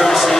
services.